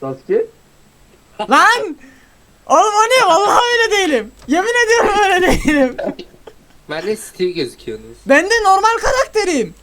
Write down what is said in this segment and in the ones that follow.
Sasuke. Lan! Oğlum o ne? Vallahi öyle değilim. Yemin ediyorum öyle değilim. Ben de Steve gözüküyorsunuz. Ben de normal karakteriyim.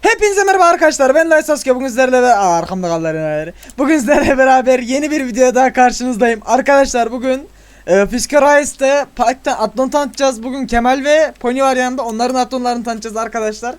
Hepinize merhaba arkadaşlar. Ben Lay Sasuke. Bugün sizlerle ve Aa, arkamda kaldı. Bugün sizlerle beraber yeni bir video daha karşınızdayım. Arkadaşlar bugün e, Fiskarize'de Park'ta atlon tanıtacağız. Bugün Kemal ve Pony var yanında. Onların atlonlarını tanıtacağız arkadaşlar.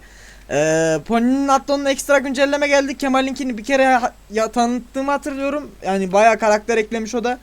E, Pony'nin atlonuna ekstra güncelleme geldi. Kemal'inkini bir kere ya, ya, tanıttığımı hatırlıyorum. Yani bayağı karakter eklemiş o da.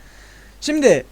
Şimdi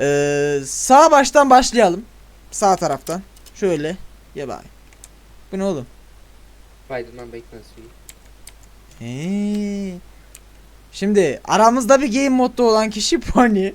e, sağ baştan başlayalım. Sağ taraftan. Şöyle. Ya bak. Bu ne oğlum? Spiderman Bekmez suyu. Şimdi aramızda bir game modda olan kişi Pony.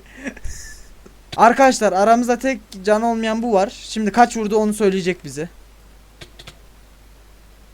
Arkadaşlar aramızda tek can olmayan bu var. Şimdi kaç vurdu onu söyleyecek bize.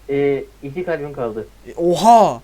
Ee, iki kalbim kaldı. E, Oha!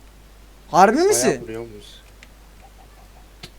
Harbi Bayağı misin? vuruyormuş.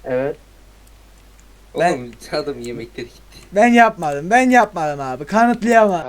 Evet. Ben- Oğlum adam yemekleri gitti. Ben yapmadım. Ben yapmadım abi. Kanıtlayamam.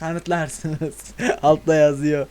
Kanıtlarsınız. Altta yazıyor.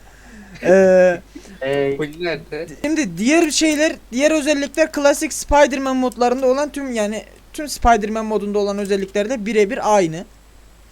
Ee, Ee, Poli nerede? Şimdi diğer şeyler, diğer özellikler klasik Spider-Man modlarında olan tüm yani tüm Spider-Man modunda olan özelliklerle birebir aynı.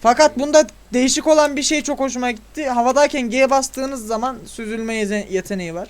Fakat bunda değişik olan bir şey çok hoşuma gitti. Havadayken G'ye bastığınız zaman süzülme yeteneği var.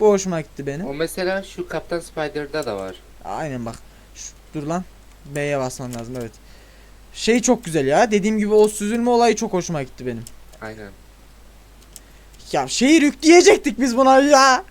Bu hoşuma gitti benim. O mesela şu Kaptan Spider'da da var. Aynen bak. Şu- dur lan. B'ye basmam lazım evet. Şey çok güzel ya. Dediğim gibi o süzülme olayı çok hoşuma gitti benim. Aynen. Ya şehir yükleyecektik biz buna ya.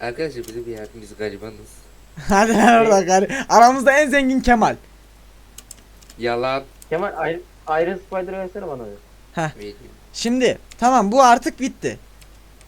Arkadaşlar bize bir yardım biz garibanız. Hadi lan orada gari. Aramızda en zengin Kemal. Yalan Kemal Iron, Iron Spider versene bana. bir. vereyim. Şimdi tamam bu artık bitti.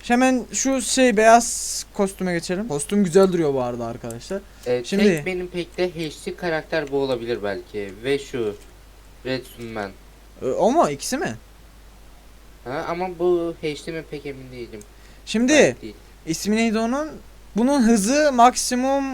Hemen şu şey beyaz kostüme geçelim. Kostüm güzel duruyor bu arada arkadaşlar. Ee, Şimdi- Tek benim pek de HD karakter bu olabilir belki. Ve şu Red Sunman. Ee, o mu ikisi mi? Ha, ama bu HD mi pek emin değilim. Şimdi Belki değil. ismi neydi onun? Bunun hızı maksimum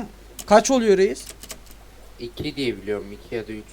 kaç oluyor reis? 2 diye biliyorum 2 ya da 3.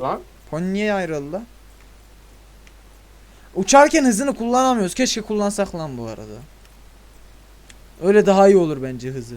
Lan. Pony niye ayrıldı? Uçarken hızını kullanamıyoruz. Keşke kullansak lan bu arada. Öyle daha iyi olur bence hızı.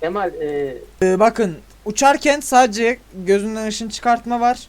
Kemal ee, Ee, bakın uçarken sadece gözünden ışın çıkartma var.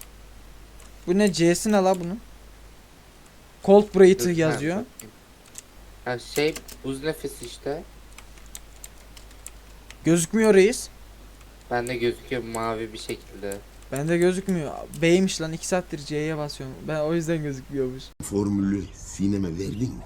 Bu ne C'si ne la bunun? Cold Breath Dur, yazıyor. Ha şey buz nefesi işte. Gözükmüyor reis. Bende gözüküyor mavi bir şekilde. Bende gözükmüyor. B'ymiş lan 2 saattir C'ye basıyorum. Ben o yüzden gözükmüyormuş. Formülü sineme verdin mi?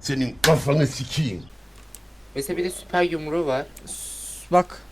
Senin kafanı sikeyim. Mesela bir de süper yumruğu var. S- Bak.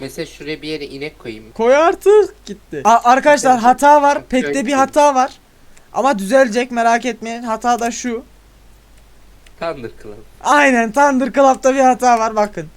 Mesela şuraya bir yere inek koyayım. Koy artık. Gitti. A- arkadaşlar hata var. Pekte bir hata var. Ama düzelecek merak etmeyin. Hata da şu. Thunder Club. Aynen Thunder Club'da bir hata var bakın.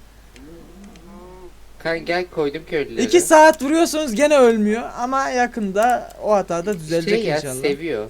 Kan gel koydum köylüleri. 2 saat vuruyorsunuz gene ölmüyor ama yakında o hata da düzelecek şey ya, inşallah. seviyor.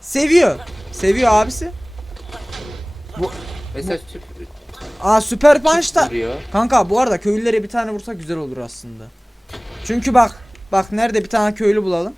Seviyor. Seviyor abisi. Mesela süp Aa Süper Punch da. vuruyor. Kanka bu arada köylülere bir tane vursak güzel olur aslında. Çünkü bak. Bak nerede bir tane köylü bulalım.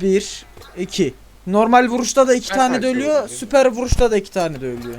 1 2 Normal vuruşta da iki Süper tane de ölüyor. mi? Süper vuruşta da iki tane de ölüyor.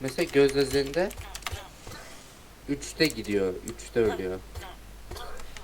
Mesela göz lazerinde 3'te gidiyor. 3'te ölüyor.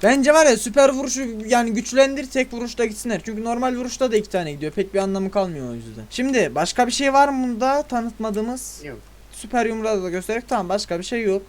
Bence var ya süper vuruşu yani güçlendir tek vuruşta gitsinler. Çünkü normal vuruşta da iki tane gidiyor. Pek bir anlamı kalmıyor o yüzden. Şimdi başka bir şey var mı bunda tanıtmadığımız? Yok. Süper yumruğu da göstererek tamam başka bir şey yok.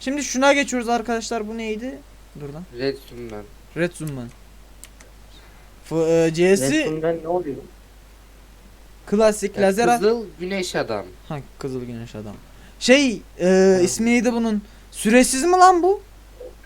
Şimdi şuna geçiyoruz arkadaşlar. Bu neydi? Dur lan. Red Sunman. Red Zoom'un. F- e, C'si Resmimden ne oluyor? klasik Ya, lazer at- Kızıl güneş adam. Ha kızıl güneş adam. Şey e, ismi neydi bunun? Süresiz mi lan bu?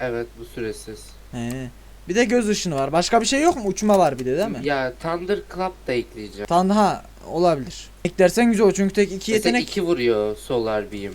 Evet bu süresiz. He. Bir de göz ışını var. Başka bir şey yok mu? Uçma var bir de değil mi? Ya Thunder Club da ekleyeceğim. Tan ha olabilir. Eklersen güzel olur çünkü tek iki Mesela yetenek. 2 vuruyor Solar Beam.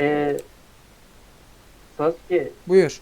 Ee, Sasuke Buyur.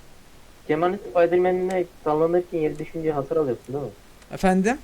Kemal'in Spider-Man'ine sallanırken yere düşünce hasar alıyorsun değil mi? Efendim?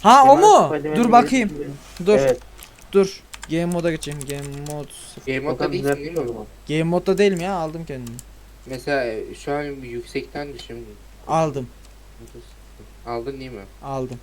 Ha o Kemal mu? Dur yere bakayım. düşünce- Dur. Evet. Dur. Game moda geçeyim. Game mod. Game modda değilsin değil düzeltmiş o mi? zaman. Game modda değilim ya aldım kendimi. Mesela e, şu an yüksekten düşün. Aldım. Aldın değil mi? Aldım.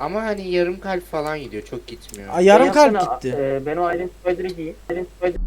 Ama hani yarım kalp falan gidiyor. Çok gitmiyor. Ay, yarım kalp yapsana, gitti. E, ben o Iron Spider'ı giyeyim. Iron Spider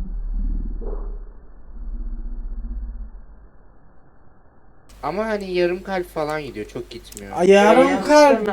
Ama hani yarım kalp falan gidiyor. Çok gitmiyor. Ay, yarım kalp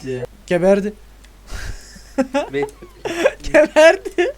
gitti. Geberdi. Ve Geberdi.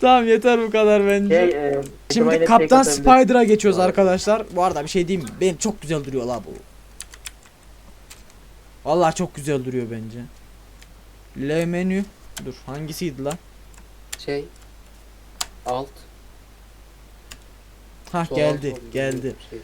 tamam yeter bu kadar bence. Şey, e, Şimdi Spider-Man'e Kaptan atabilir. Spider'a geçiyoruz arkadaşlar. Bu arada bir şey diyeyim mi? Benim çok güzel duruyor la bu. Vallahi çok güzel duruyor bence. L menü. Dur hangisiydi lan? şey alt Ha sol geldi alt geldi. bir.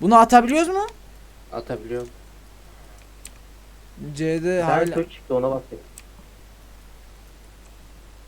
Bunu atabiliyoruz mu? Atabiliyorum. Bir tane hala. tuş çıktı ona bak.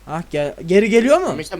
Ha gel geri geliyor mu? Ama işte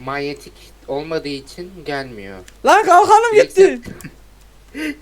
manyetik olmadığı için gelmiyor. Lan kalkanım gitti.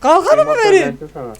Kalkanımı sana.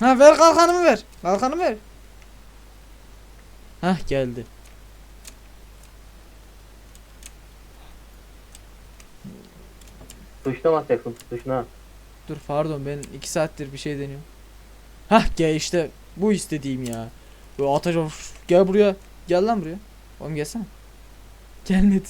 Ha ver kalkanımı ver. Kalkanımı ver. Hah geldi. Tuşuna basacaksın tuşuna. Dur pardon ben iki saattir bir şey deniyorum. Hah gel işte bu istediğim ya. Böyle atacağım. Gel buraya. Gel lan buraya. Oğlum gelsene. Gelmedi.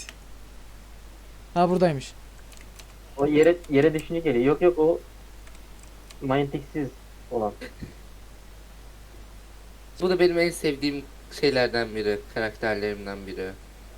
Ha buradaymış. O yere yere düşünce geliyor. Yok yok o manyetiksiz olan. Bu da benim en sevdiğim şeylerden biri, karakterlerimden biri.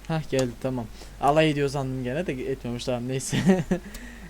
Hah geldi tamam. Alay ediyor sandım gene de etmiyormuş tamam neyse.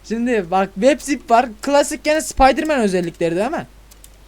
Şimdi bak web zip var. Klasik gene Spider-Man özellikleri değil mi?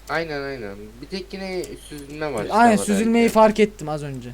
Aynen aynen. Bir tek yine süzülme var. işte Aynen süzülmeyi fark ettim az önce.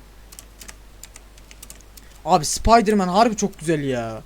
Abi Spider-Man harbi çok güzel ya.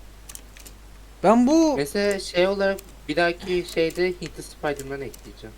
Ben bu Mesela şey olarak bir dahaki şeyde Hintli Spider-Man ekleyeceğim.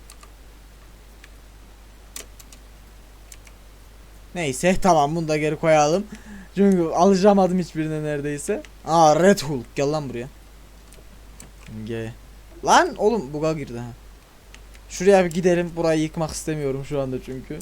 neyse tamam bunu da geri koyalım. Çünkü alışamadım hiçbirine neredeyse. Aa Red Hulk gel lan buraya. Gel. Lan oğlum buga girdi ha. Şuraya bir gidelim. Burayı yıkmak istemiyorum şu anda çünkü.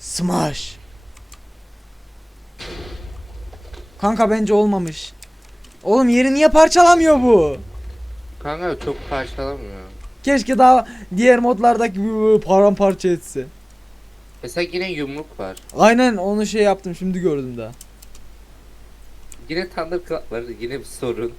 Smash. Kanka bence olmamış. Oğlum yeri niye parçalamıyor bu? Kanka çok parçalamıyor. Keşke daha diğer modlardaki gibi paramparça etse. Mesela yine yumruk var. Aynen onu şey yaptım şimdi gördüm daha. Yine Thunder Club var. Yine bir sorun.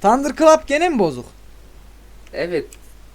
Thunder Club gene mi bozuk? Evet.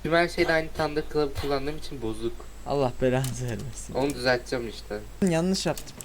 Tüm her şeyde aynı Thunder Club kullandığım için bozuk. Allah belanızı vermesin. Onu düzelteceğim işte. Yanlış yaptım.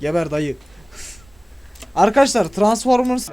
Geber dayı. Arkadaşlar Transformers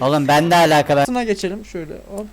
Oğlum ben de alakalı. Sına geçelim şöyle hop.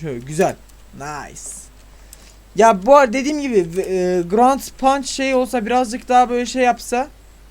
Şöyle güzel. Nice. Ya bu dediğim gibi e, Ground Punch şey olsa birazcık daha böyle şey yapsa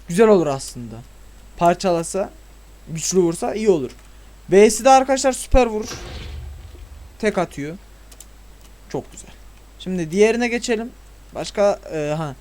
güzel olur aslında. Parçalasa güçlü vursa iyi olur. B'si de arkadaşlar süper vurur. Tek atıyor. Çok güzel. Şimdi diğerine geçelim. Başka e, ha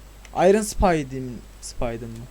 Iron Spider Spider mı?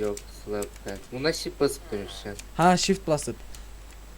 Yok Slapback. Buna shift basıp dönüşeceksin. Ha shift basıp.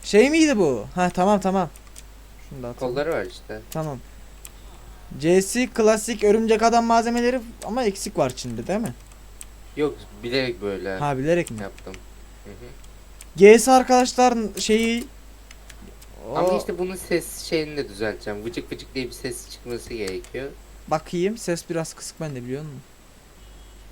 Şey miydi bu? Ha tamam tamam. Şunu da atalım. Kolları var işte. Tamam. CC klasik örümcek adam malzemeleri ama eksik var içinde değil mi? Yok bilerek böyle Ha bilerek mi? yaptım. Hı hı. GS arkadaşlar şeyi Ama O- işte bunun ses şeyini de düzelteceğim. Vıcık vıcık diye bir ses çıkması gerekiyor. bakayım ses biraz kısık ben de biliyor musun?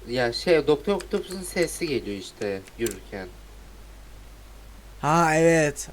Ya şey Doktor Octopus'un sesi geliyor işte yürürken. Ha evet.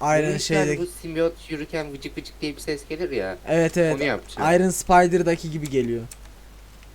Iron hani şeydeki. bu simbiyot yürürken vıcık vıcık diye bir ses gelir ya. Evet Onu evet. yapacağım. Iron Spider'daki gibi geliyor.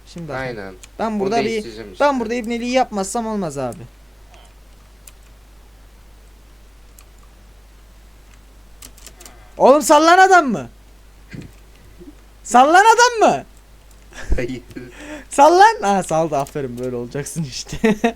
Şimdi bakın. Aynen. Ben burada bir değiştireceğim işte. ben burada ibneliği yapmazsam olmaz abi. Oğlum sallan adam mı? Sallan adam mı? Hayır. Sallan. Ha saldı aferin böyle olacaksın işte.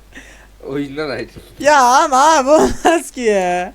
Oyundan ayrı. ya ama abi olmaz ki ya.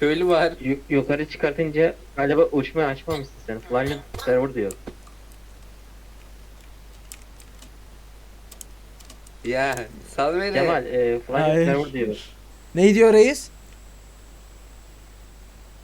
Köylü var. Yuk- yukarı çıkartınca galiba uçmayı açmamışsın sen. Flying server diyor. Ya sal beni. Kemal e, Flying Hayır. server diyor. Ne diyor reis?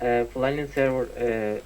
E, Flying server e,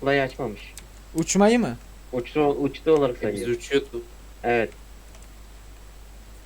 Fly açmamış. Uçmayı mı? Uçtu, uçtu olarak Biz sayıyor. uçuyorduk. Evet.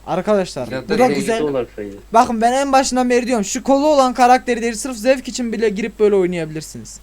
Arkadaşlar Ya da bu da güzel. olarak. Bakın ben en başından beri diyorum şu kolu olan karakteri değil sırf zevk için bile girip böyle oynayabilirsiniz.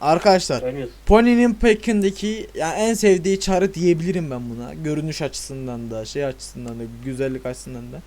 Arkadaşlar Oynuyorsun. Pony'nin Pekin'deki yani en sevdiği çarı diyebilirim ben buna. Görünüş açısından da, şey açısından da, güzellik açısından da.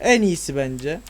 En iyisi bence.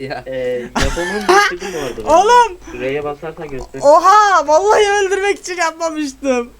Ya Ee, yapımını gösterdim bu arada. ben. Oğlum! R'ye basarsan göster. Oha! Vallahi öldürmek için yapmamıştım.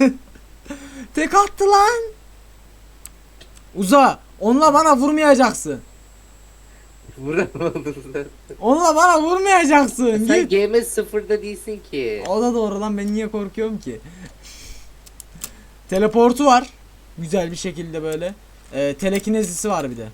Tek attı lan. Uza! Onunla bana vurmayacaksın. vuramadın sen. Onunla bana vurmayacaksın. Sen Git. GM sıfırda değilsin ki. O da doğru lan ben niye korkuyorum ki? Teleportu var. Güzel bir şekilde böyle. Ee, telekinezisi var bir de.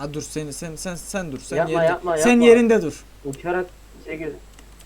Ha dur sen sen sen sen dur. Sen Yapma, yerinde, yapma, Sen yapma. yerinde dur. Uçarak şey göz.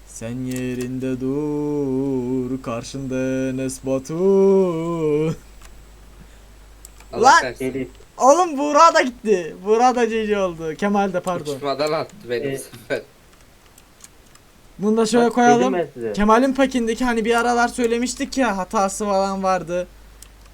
Sen yerinde dur. Karşında Enes Batur. Allah Lan! kahretsin. Oğlum Buğra da gitti. Buğra da cici oldu. Kemal de pardon. Uçmadan attı beni Ee, bu sefer. Bunu da şöyle Bak, koyalım. dedim ben size. Kemal'in pakindeki hani bir aralar söylemiştik ya hatası falan vardı.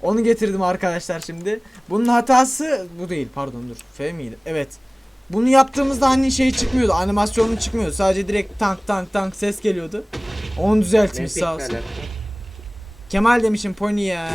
Onu getirdim arkadaşlar şimdi. Bunun hatası bu değil pardon dur. F miydi? Evet. Bunu yaptığımızda hani şey çıkmıyordu. Animasyonu çıkmıyordu. Sadece direkt tank tank tank ses geliyordu. Onu düzeltmiş sağ olsun. Kemal demişim pony ya.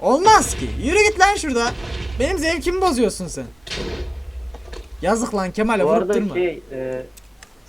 Olmaz ki. Yürü git lan şurada. Benim zevkimi bozuyorsun sen. Yazık lan Kemal'e Bu vurup arada şey e,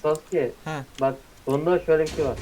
Sasuke He. bak bunda şöyle bir şey var.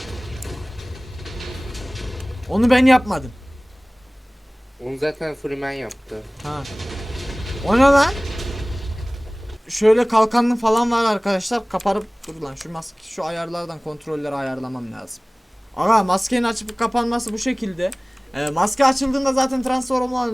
Onu ben yapmadım. Onu zaten Freeman yaptı. Ha. O ne lan? Şöyle kalkanlı falan var arkadaşlar. Kaparıp dur lan şu maske şu ayarlardan kontrolleri ayarlamam lazım. Aga maskenin açıp kapanması bu şekilde. Ee, maske açıldığında zaten transform olan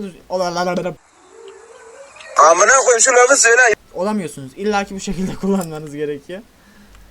Amına koyayım şu lafı söyle. olamıyorsunuz. İlla ki bu şekilde kullanmanız gerekiyor.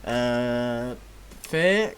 Ee, F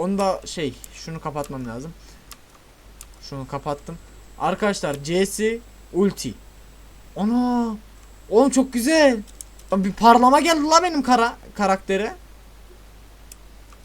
onu da şey şunu kapatmam lazım. Şunu kapattım. Arkadaşlar C'si ulti. Ana! Oğlum çok güzel. Bir parlama geldi la benim kara karaktere.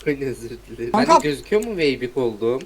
Özür dilerim. Kanka- Hani gözüküyor mu Weybik olduğum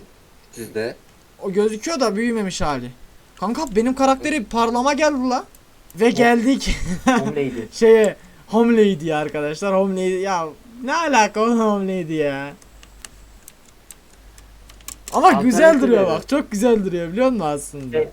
sizde? O gözüküyor da büyümemiş hali. Kanka benim karakteri parlama geldi la. Ve geldik Homlady. şeye Home Lady arkadaşlar. Home Lady ya ne alaka o Home Lady ya. Ama Alternatif güzel duruyor evren. bak. Çok güzel duruyor biliyor musun aslında? Şey-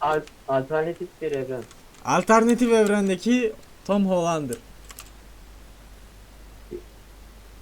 Al- alternatif bir evren. Alternatif evrendeki Tom Hollander.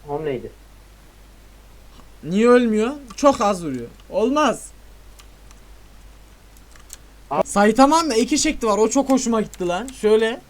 Homlady. Niye ölmüyor? Çok az vuruyor. Olmaz. Saitama iki şekli var. O çok hoşuma gitti lan. Şöyle.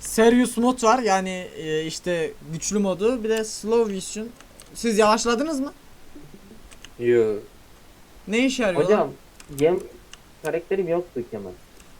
Serious mod var. Yani e, işte güçlü modu. Bir de slow vision. Siz yavaşladınız mı? Yo. Ne işe yarıyor lan? Hocam gem karakterim yoktu Kemal.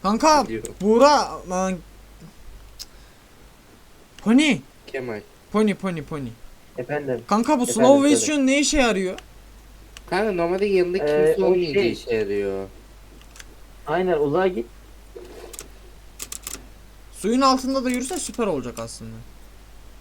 Kanka Diyor. Buğra aman. Pony. Kemal. Pony pony pony. Efendim. Kanka bu Efendim, slow söyle. vision ne işe yarıyor? Kanka normalde yanında Ee, kimse o olmayınca şey- işe yarıyor. Aynen uzağa git. Suyun altında da yürüse süper olacak aslında.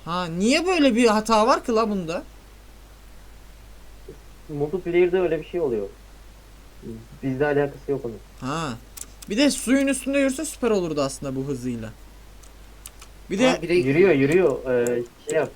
Ha niye böyle bir hata var ki la bunda? Multiplayer'da öyle bir şey oluyor. Bizde alakası yok onun. Ha. Bir de suyun üstünde yürüse süper olurdu aslında bu hızıyla. Bir de Ha, bir de Yürüyor yürüyor. Ee, şey yap.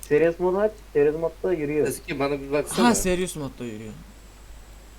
Serious mod aç. Serious modda yürüyor. Sasuke bana bir baksana. ha serious modda yürüyor.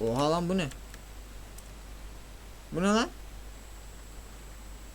Oha lan bu ne? Bu ne lan?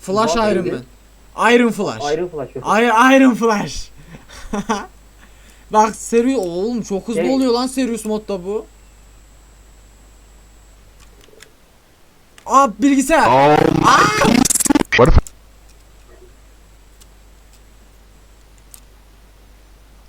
Flash Bak, Iron neydi? Man. Iron Flash. Iron Flash yok. Iron, Iron Flash. Bak seri oğlum çok hızlı Şey- oluyor lan Serious modda bu. Aa bilgisayar. Aa!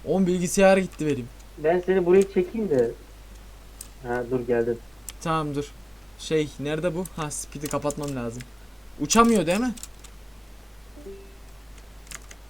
Oğlum bilgisayar gitti benim. Ben seni buraya çekeyim de. Ha dur geldin. Tamam dur. Şey nerede bu? Ha speed'i kapatmam lazım. Uçamıyor değil mi?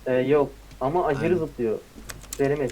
Ee, yok. Ama aşırı Aynen. zıplıyor. Veremez.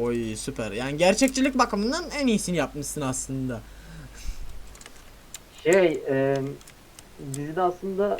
Oy süper. Yani gerçekçilik bakımından en iyisini yapmışsın aslında. Şey, e, dizide aslında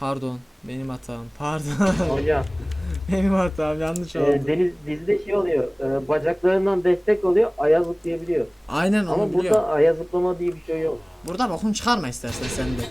Pardon. Benim hatam. Pardon. Hocam benim hatam. Yanlış oldu. e, deniz dizide şey oluyor. E, bacaklarından destek oluyor. Ayağı zıplayabiliyor. Aynen onu Ama biliyorum. burada ayağı zıplama diye bir şey yok. Burada bokunu çıkarma istersen sen de.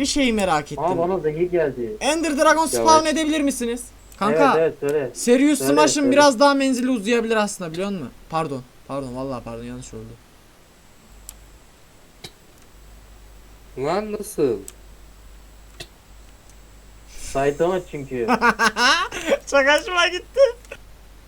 Bir şeyi merak ettim. Ama bana zehir geldi. Ender Dragon spawn edebilir misiniz? Kanka, Evet evet söyle. Serious Söyle, Smash'ın söyle. biraz daha menzili uzayabilir aslında biliyor musun? Pardon. Pardon vallahi pardon yanlış oldu. Lan nasıl? Saitama çünkü. Çok hoşuma gitti.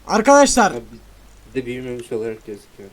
Arkadaşlar Bir de büyümemiş olarak gözüküyor.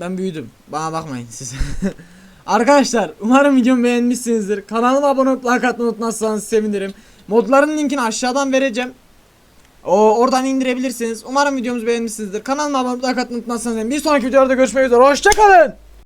ben büyüdüm. Bana bakmayın siz. Arkadaşlar umarım videomu beğenmişsinizdir. Kanalıma abone olup like atmayı unutmazsanız sevinirim. Modların linkini aşağıdan vereceğim. O oradan indirebilirsiniz. Umarım videomuzu beğenmişsinizdir. Kanalıma abone olup like atmayı unutmazsanız sevinirim. Bir sonraki videoda görüşmek üzere. Hoşçakalın.